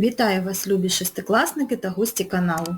Вітаю вас, любі шестикласники та гості каналу.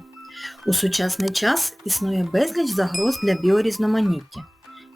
У сучасний час існує безліч загроз для біорізноманіття.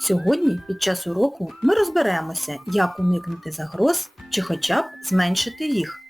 Сьогодні, під час уроку, ми розберемося, як уникнути загроз чи хоча б зменшити їх.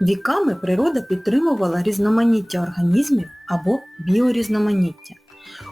Віками природа підтримувала різноманіття організмів або біорізноманіття.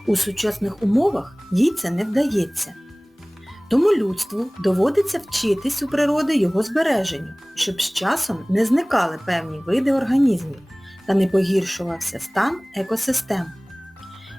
У сучасних умовах їй це не вдається. Тому людству доводиться вчитись у природи його збереженню, щоб з часом не зникали певні види організмів та не погіршувався стан екосистем.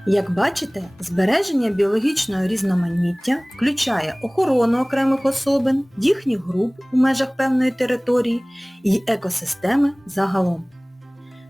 Як бачите, збереження біологічного різноманіття включає охорону окремих особин, їхніх груп у межах певної території і екосистеми загалом.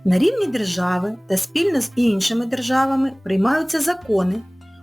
На рівні держави та спільно з іншими державами приймаються закони,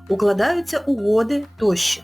укладаються угоди тощо.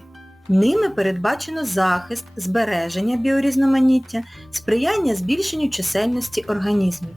Ними передбачено захист, збереження біорізноманіття, сприяння збільшенню чисельності організмів.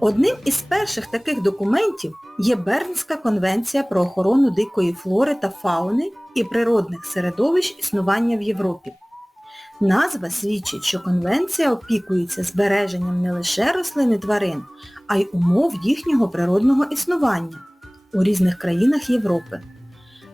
Одним із перших таких документів є Бернська конвенція про охорону дикої флори та фауни і природних середовищ існування в Європі. Назва свідчить, що конвенція опікується збереженням не лише рослин і тварин, а й умов їхнього природного існування у різних країнах Європи.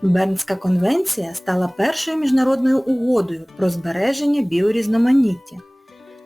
Бернська конвенція стала першою міжнародною угодою про збереження біорізноманіття.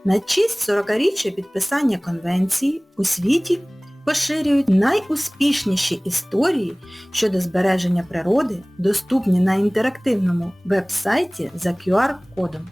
На честь 40-річчя підписання конвенції у світі поширюють найуспішніші історії щодо збереження природи, доступні на інтерактивному веб-сайті за QR-кодом.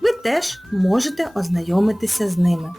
Ви теж можете ознайомитися з ними.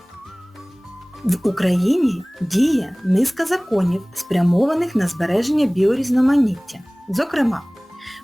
В Україні діє низка законів, спрямованих на збереження біорізноманіття. Зокрема,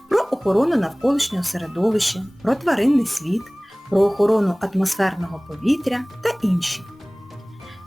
про охорону навколишнього середовища, про тваринний світ, про охорону атмосферного повітря та інші.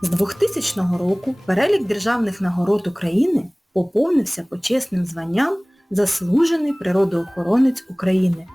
З 2000 року перелік державних нагород України поповнився почесним званням Заслужений природоохоронець України.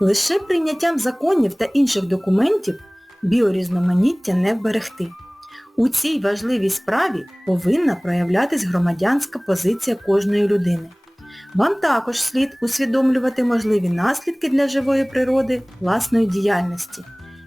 Лише прийняттям законів та інших документів біорізноманіття не вберегти. У цій важливій справі повинна проявлятись громадянська позиція кожної людини. Вам також слід усвідомлювати можливі наслідки для живої природи власної діяльності,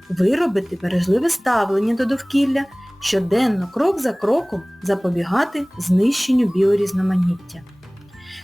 виробити бережливе ставлення до довкілля, щоденно крок за кроком запобігати знищенню біорізноманіття.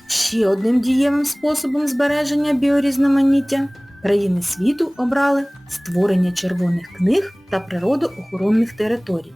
Ще одним дієвим способом збереження біорізноманіття країни світу обрали створення червоних книг та природоохоронних територій.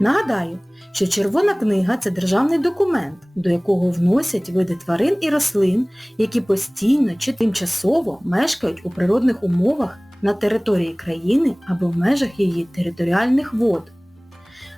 Нагадаю, що Червона книга це державний документ, до якого вносять види тварин і рослин, які постійно чи тимчасово мешкають у природних умовах на території країни або в межах її територіальних вод.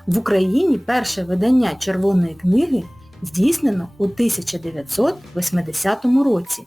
В Україні перше видання Червоної книги здійснено у 1980 році.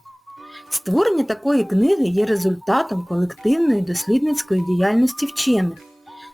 Створення такої книги є результатом колективної дослідницької діяльності вчених.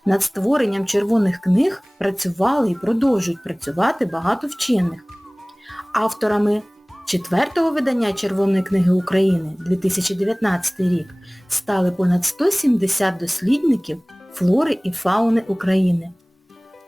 Над створенням червоних книг працювали і продовжують працювати багато вчених. Авторами четвертого видання Червоної книги України 2019 рік стали понад 170 дослідників флори і фауни України.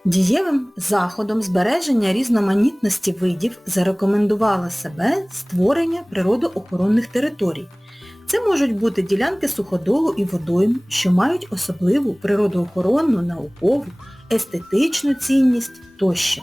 Дієвим заходом збереження різноманітності видів зарекомендувало себе створення природоохоронних територій. Це можуть бути ділянки суходолу і водойм, що мають особливу природоохоронну, наукову, естетичну цінність тощо.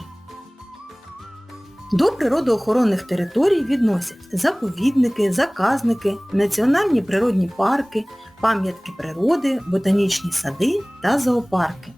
До природоохоронних територій відносять заповідники, заказники, національні природні парки, пам'ятки природи, ботанічні сади та зоопарки.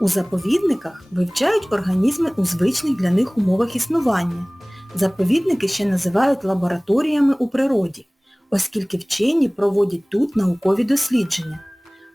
У заповідниках вивчають організми у звичних для них умовах існування. Заповідники ще називають лабораторіями у природі оскільки вчені проводять тут наукові дослідження.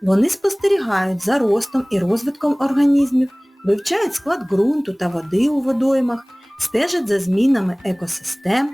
Вони спостерігають за ростом і розвитком організмів, вивчають склад ґрунту та води у водоймах, стежать за змінами екосистем,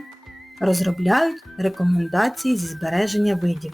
розробляють рекомендації зі збереження видів.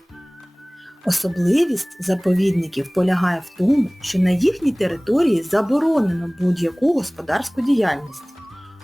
Особливість заповідників полягає в тому, що на їхній території заборонено будь-яку господарську діяльність.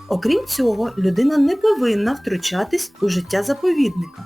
Окрім цього, людина не повинна втручатись у життя заповідника.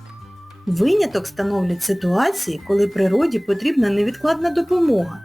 Виняток становлять ситуації, коли природі потрібна невідкладна допомога,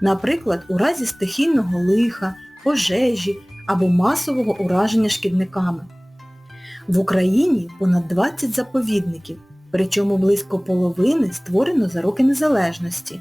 наприклад, у разі стихійного лиха, пожежі або масового ураження шкідниками. В Україні понад 20 заповідників, причому близько половини створено за роки незалежності.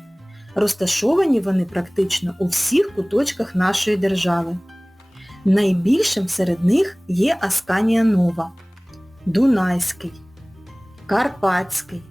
Розташовані вони практично у всіх куточках нашої держави. Найбільшим серед них є Асканія Нова, Дунайський, Карпатський,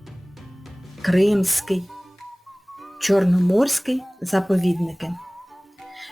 Кримський, Чорноморський заповідники.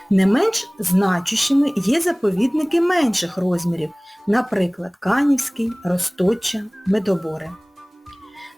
Не менш значущими є заповідники менших розмірів, наприклад, Канівський, Росточа, Медобори.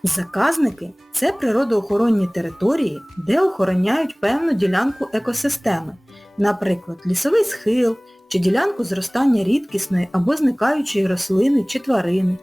Заказники це природоохоронні території, де охороняють певну ділянку екосистеми, наприклад, лісовий схил чи ділянку зростання рідкісної або зникаючої рослини чи тварини.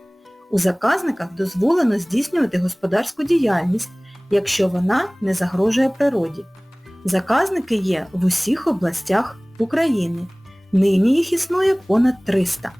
У заказниках дозволено здійснювати господарську діяльність, якщо вона не загрожує природі. Заказники є в усіх областях України. Нині їх існує понад 300.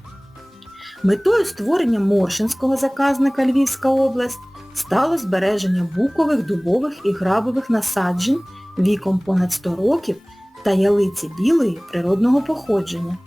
Метою створення Моршинського заказника Львівська область стало збереження букових, дубових і грабових насаджень віком понад 100 років та ялиці білої природного походження.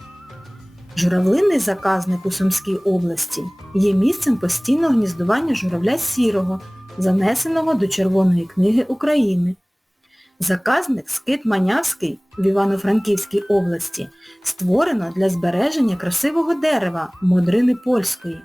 Журавлинний заказник у Сумській області є місцем постійного гніздування журавля сірого, занесеного до Червоної книги України. Заказник Скит Манявський в Івано-Франківській області створено для збереження красивого дерева модрини польської,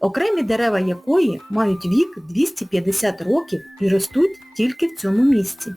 окремі дерева якої мають вік 250 років і ростуть тільки в цьому місці.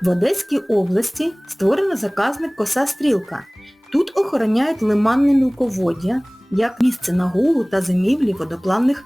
В Одеській області створено заказник Коса Стрілка. Тут охороняють лиманне мілководдя, як місце нагулу та зимівлі водоплавних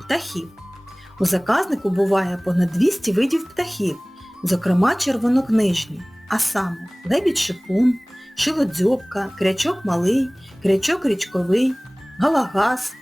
птахів. У заказнику буває понад 200 видів птахів, зокрема червонокнижні, а саме лебідь-шипун, шилодзьобка, крячок малий, крячок річковий, галагас,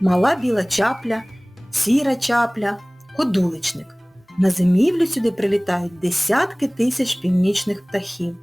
мала біла чапля, сіра чапля, ходуличник. На зимівлю сюди прилітають десятки тисяч північних птахів.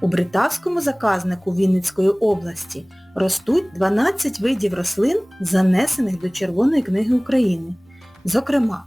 У бритавському заказнику Вінницької області ростуть 12 видів рослин, занесених до Червоної книги України. Зокрема,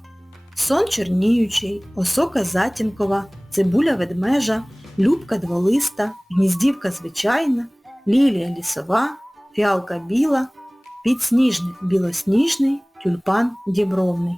сон чорніючий, осока затінкова, цибуля ведмежа, любка дволиста, гніздівка звичайна, лілія лісова, фіалка біла, підсніжник білосніжний, тюльпан дібровний.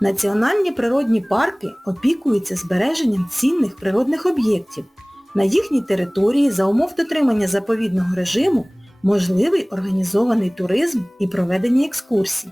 Національні природні парки опікуються збереженням цінних природних об'єктів. На їхній території за умов дотримання заповідного режиму можливий організований туризм і проведення екскурсій.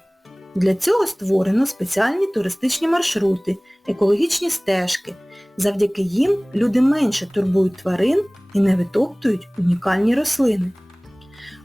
Для цього створено спеціальні туристичні маршрути, екологічні стежки. Завдяки їм люди менше турбують тварин і не витоптують унікальні рослини.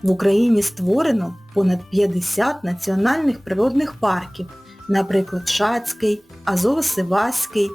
В Україні створено понад 50 національних природних парків, наприклад, Шацький, Азово-Сиваський,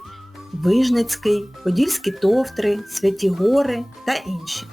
Вижницький, Подільські товтри, Святі Гори та інші.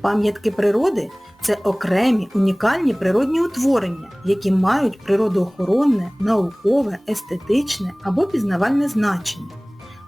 Пам'ятки природи це окремі унікальні природні утворення, які мають природоохоронне, наукове, естетичне або пізнавальне значення.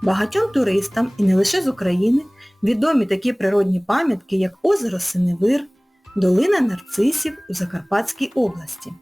Багатьом туристам, і не лише з України, відомі такі природні пам'ятки, як озеро Синевир, долина нарцисів у Закарпатській області.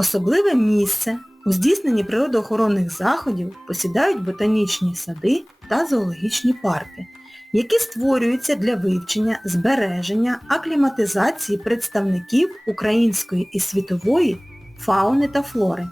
Особливе місце у здійсненні природоохоронних заходів посідають ботанічні сади та зоологічні парки, які створюються для вивчення, збереження, акліматизації представників української і світової фауни та флори.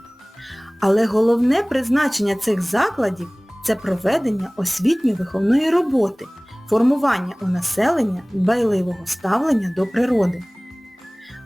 Але головне призначення цих закладів це проведення освітньо-виховної роботи, формування у населення дбайливого ставлення до природи.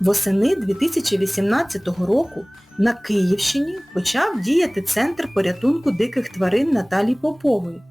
Восени 2018 року на Київщині почав діяти Центр порятунку диких тварин Наталії Попової.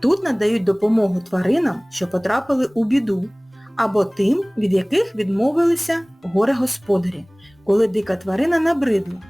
Тут надають допомогу тваринам, що потрапили у біду, або тим, від яких відмовилися горе-господарі, коли дика тварина набридла.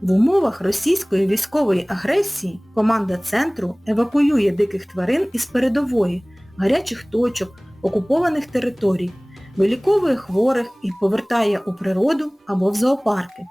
В умовах російської військової агресії команда центру евакуює диких тварин із передової, гарячих точок, окупованих територій, виліковує хворих і повертає у природу або в зоопарки.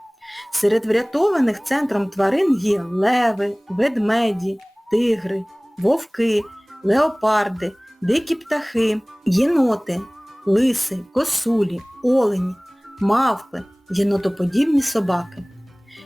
Серед врятованих центром тварин є леви, ведмеді, тигри, вовки, леопарди, дикі птахи, єноти, лиси, косулі, олені, мавпи, єнотоподібні собаки.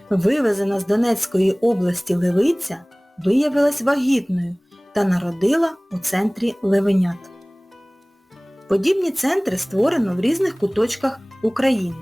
Вивезена з Донецької області левиця виявилась вагітною та народила у центрі левенят. Подібні центри створено в різних куточках України.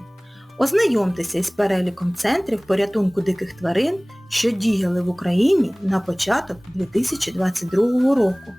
Ознайомтеся із переліком центрів порятунку диких тварин, що діяли в Україні на початок 2022 року.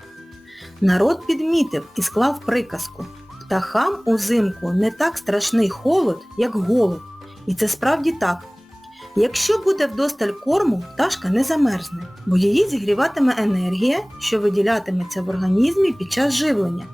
Народ підмітив і склав приказку «Птахам узимку не так страшний холод, як голод». І це справді так. Якщо буде вдосталь корму, пташка не замерзне, бо її зігріватиме енергія, що виділятиметься в організмі під час живлення.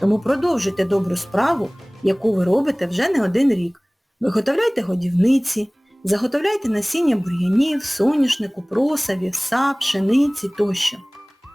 Тому продовжуйте добру справу, яку ви робите вже не один рік. Виготовляйте годівниці, заготовляйте насіння бур'янів, соняшнику, проса, вівса, пшениці тощо.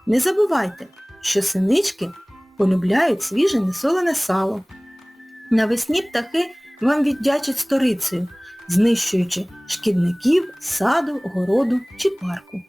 Не забувайте, що синички полюбляють свіже несолене сало. Навесні птахи вам віддячать сторицею, знищуючи шкідників саду, городу чи парку.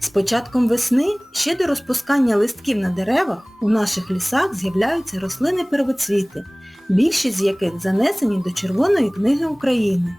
З початком весни ще до розпускання листків на деревах у наших лісах з'являються рослини-первоцвіти, більшість з яких занесені до Червоної книги України.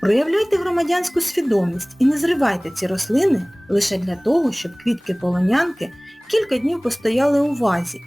Проявляйте громадянську свідомість і не зривайте ці рослини лише для того, щоб квітки полонянки кілька днів постояли у вазі.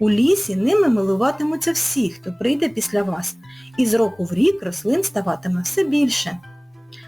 У лісі ними милуватимуться всі, хто прийде після вас, і з року в рік рослин ставатиме все більше.